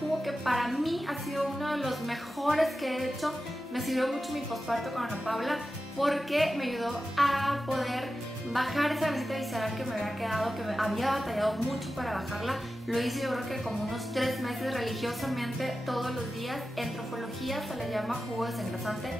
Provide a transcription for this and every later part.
jugo que para mí ha sido uno de los mejores que he hecho. Me sirvió mucho mi posparto con Ana Paula porque me ayudó a poder bajar esa grasita visceral que me había quedado, que había batallado mucho para bajarla. Lo hice yo creo que como unos tres meses religiosamente todos los días. En trofología se le llama jugo desengrasante.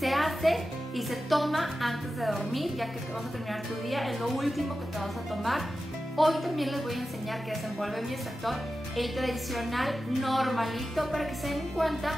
Se hace y se toma antes de dormir, ya que vas a terminar tu día. Es lo último que te vas a tomar. Hoy también les voy a enseñar que desenvuelve mi extractor, el tradicional normalito, para que se den cuenta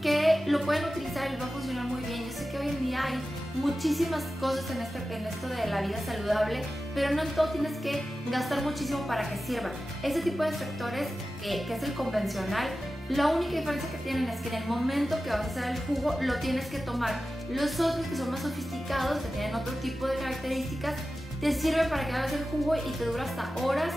que lo pueden utilizar y va a funcionar muy bien. Yo sé que hoy en día hay muchísimas cosas en, este, en esto de la vida saludable, pero no en todo tienes que gastar muchísimo para que sirva. Ese tipo de extractores, que, que es el convencional, la única diferencia que tienen es que en el momento que vas a hacer el jugo lo tienes que tomar. Los otros que son más sofisticados, que tienen otro tipo de características, te sirven para que hagas el jugo y te dura hasta horas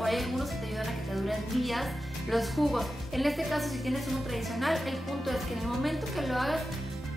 o hay algunos que te ayudan a que te duren días los jugos. En este caso si tienes uno tradicional, el punto es que en el momento que lo hagas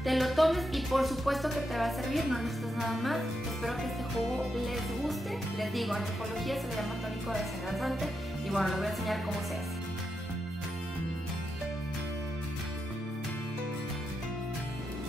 te lo tomes y por supuesto que te va a servir, no necesitas nada más. Espero que este jugo les guste. Les digo, antropología se le llama tónico desengrasante y bueno, les voy a enseñar cómo se hace.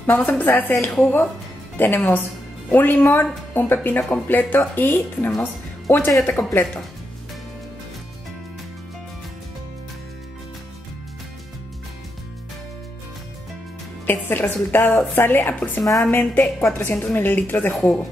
Vamos a empezar a hacer el jugo. Tenemos un limón, un pepino completo y tenemos un chayote completo. Este es el resultado. Sale aproximadamente 400 mililitros de jugo.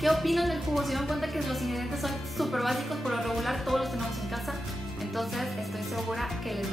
¿Qué opinan del jugo? Si dan cuenta que los ingredientes son súper básicos, por lo regular todos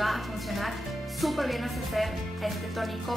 va a funcionar súper bien hacer este tónico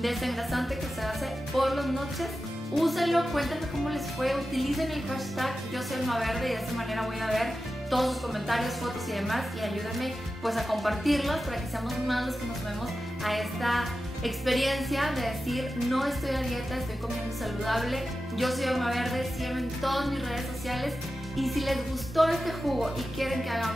desengrasante que se hace por las noches. Úsenlo, cuéntenme cómo les fue, utilicen el hashtag yo soy Alma Verde y de esta manera voy a ver todos sus comentarios, fotos y demás y ayúdenme pues a compartirlos para que seamos más los que nos vemos a esta experiencia de decir no estoy a dieta, estoy comiendo saludable, yo soy Alma Verde, síganme en todas mis redes sociales y si les gustó este jugo y quieren que haga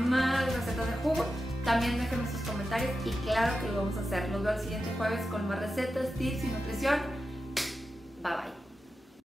más recetas de jugo, también déjenme sus comentarios y claro que lo vamos a hacer. Los veo el siguiente jueves con más recetas, tips y nutrición. Bye bye.